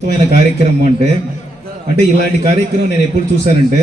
అద్భుతమైన కార్యక్రమం అంటే అంటే ఇలాంటి కార్యక్రమం నేను ఎప్పుడు చూశానంటే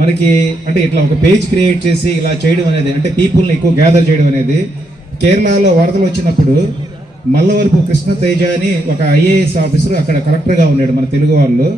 మనకి అంటే ఇట్లా ఒక పేజ్ క్రియేట్ చేసి ఇలా చేయడం అనేది అంటే పీపుల్ని ఎక్కువ గ్యాదర్ చేయడం అనేది కేరళలో వరదలు వచ్చినప్పుడు మల్లవరపు కృష్ణ తేజ అని ఒక ఐఏఎస్ ఆఫీసర్ అక్కడ కలెక్టర్గా ఉన్నాడు మన తెలుగు వాళ్ళు.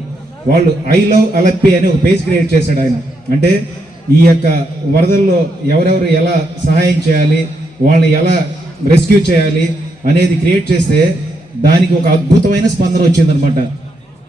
వాళ్ళు ఐ లవ్ అలప్పి అని ఒక పేజ్ క్రియేట్ చేశాడు ఆయన. అంటే ఈ యొక్క వరదల్లో ఎవరెవరు ఎలా సహాయం చేయాలి వాళ్ళని ఎలా రెస్క్యూ చేయాలి అనేది క్రియేట్ చేస్తే దానికి ఒక అద్భుతమైన స్పందన వచ్చిందనమాట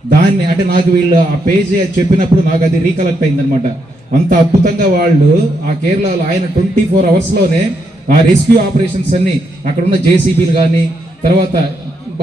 దాన్ని అంటే నాకు వీళ్ళు ఆ పేజీ చెప్పినప్పుడు నాకు అది రీకలెక్ట్ అయిందనమాట అంత అద్భుతంగా వాళ్ళు ఆ కేరళలో ఆయన ట్వంటీ ఫోర్ అవర్స్లోనే ఆ రెస్క్యూ ఆపరేషన్స్ అన్నీ అక్కడ ఉన్న జేసీబీలు కానీ తర్వాత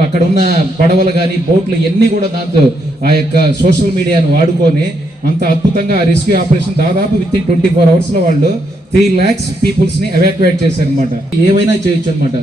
అక్కడ ఉన్న పడవలు కానీ బోట్లు ఇవన్నీ కూడా దాంతో ఆ యొక్క సోషల్ మీడియాను వాడుకొని అంత అద్భుతంగా ఆ రెస్క్యూ ఆపరేషన్ దాదాపు విత్ ఇన్ ట్వంటీ ఫోర్ అవర్స్లో వాళ్ళు త్రీ ల్యాక్స్ పీపుల్స్ని ఎవాక్యుయేట్ చేశారనమాట ఏమైనా చేయొచ్చు అనమాట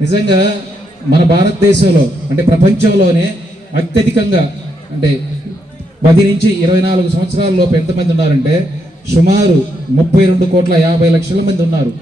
నిజంగా మన భారతదేశంలో అంటే ప్రపంచంలోనే అత్యధికంగా అంటే పది నుంచి ఇరవై నాలుగు సంవత్సరాల లోపు ఎంతమంది ఉన్నారంటే సుమారు ముప్పై రెండు కోట్ల యాభై లక్షల మంది ఉన్నారు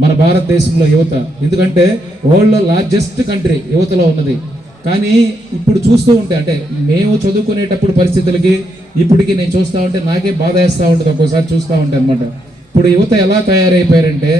మన భారతదేశంలో యువత. ఎందుకంటే వరల్డ్లో లార్జెస్ట్ కంట్రీ యువతలో ఉన్నది. కానీ ఇప్పుడు చూస్తూ ఉంటే అంటే మేము చదువుకునేటప్పుడు పరిస్థితులకి ఇప్పటికి నేను చూస్తూ ఉంటే నాకే బాధ వేస్తూ ఉంటుంది ఒక్కోసారి చూస్తూ ఉంటాయి అనమాట ఇప్పుడు యువత ఎలా తయారైపోయారంటే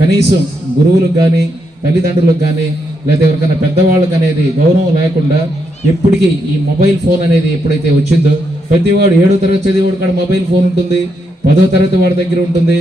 కనీసం గురువులకు కానీ తల్లిదండ్రులకు కానీ లేదా ఎవరికైనా పెద్దవాళ్ళకి అనేది గౌరవం లేకుండా ఎప్పటికీ ఈ మొబైల్ ఫోన్ అనేది ఎప్పుడైతే వచ్చిందో ప్రతివాడు ఏడో తరగతి చదివేవాడు కాడ మొబైల్ ఫోన్ ఉంటుంది పదో తరగతి వాడి దగ్గర ఉంటుంది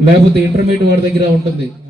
లేకపోతే ఇంటర్మీడియట్ వాడి దగ్గర ఉంటుంది.